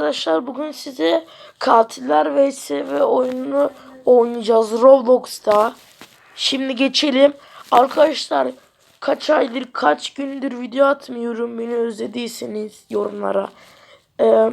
Arkadaşlar bugün size Katiller vs ve oyununu oynayacağız Roblox'ta. Şimdi geçelim. Arkadaşlar kaç aydır kaç gündür video atmıyorum. Beni özlediyseniz yorumlara. Ee,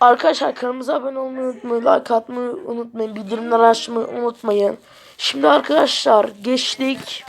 arkadaşlar kanalımıza abone olmayı unutmayın. Like atmayı unutmayın. Bildirimleri açmayı unutmayın. Şimdi arkadaşlar geçtik.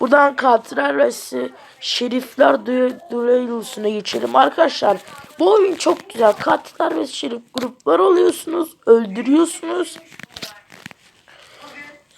Buradan Katiller vs Şerifler du- Duello'suna geçelim. Arkadaşlar bu oyun çok güzel. Katiller ve Şerif gruplar oluyorsunuz. Öldürüyorsunuz.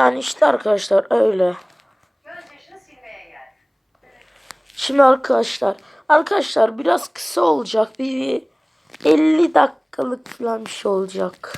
Yani işte arkadaşlar öyle. Şimdi arkadaşlar. Arkadaşlar biraz kısa olacak. Bir 50 dakikalık falan bir şey olacak.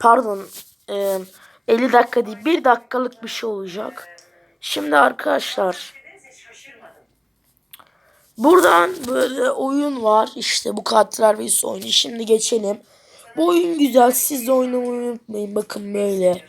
Pardon. eee, 50 dakika değil. 1 dakikalık bir şey olacak. Şimdi arkadaşlar. Buradan böyle oyun var. İşte bu Katiller ve oyunu. Şimdi geçelim. Bu oyun güzel. Siz de oynamayı unutmayın. Bakın böyle.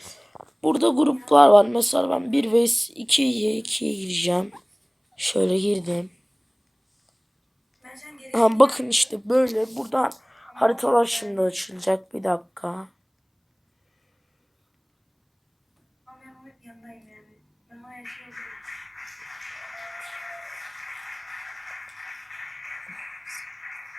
Burada gruplar var. Mesela ben 1 vs 2'ye 2'ye gireceğim. Şöyle girdim. Ha, bakın işte böyle. Buradan haritalar şimdi açılacak. Bir dakika. Ama ben onun hep yanındayım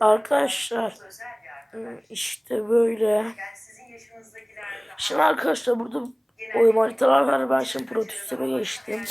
Arkadaşlar işte böyle. Şimdi arkadaşlar burada oyun haritalar var. Ben şimdi prodüksiyona geçtim.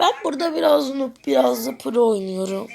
Ben burada biraz noob biraz da pro oynuyorum.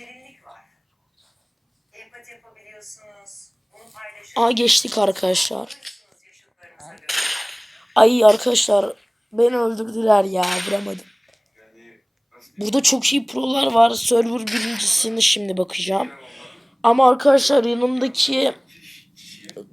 Empati yapabiliyorsunuz. Paylaşıyorsunuz geçtik arkadaşlar. Ay arkadaşlar beni öldürdüler ya vuramadım. Burada çok iyi prolar var. Server birincisini şimdi bakacağım. Ama arkadaşlar yanımdaki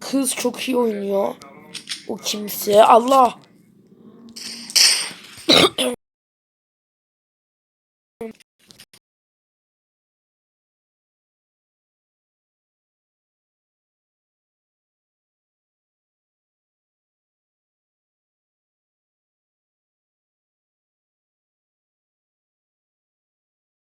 kız çok iyi oynuyor. O kimse. Allah.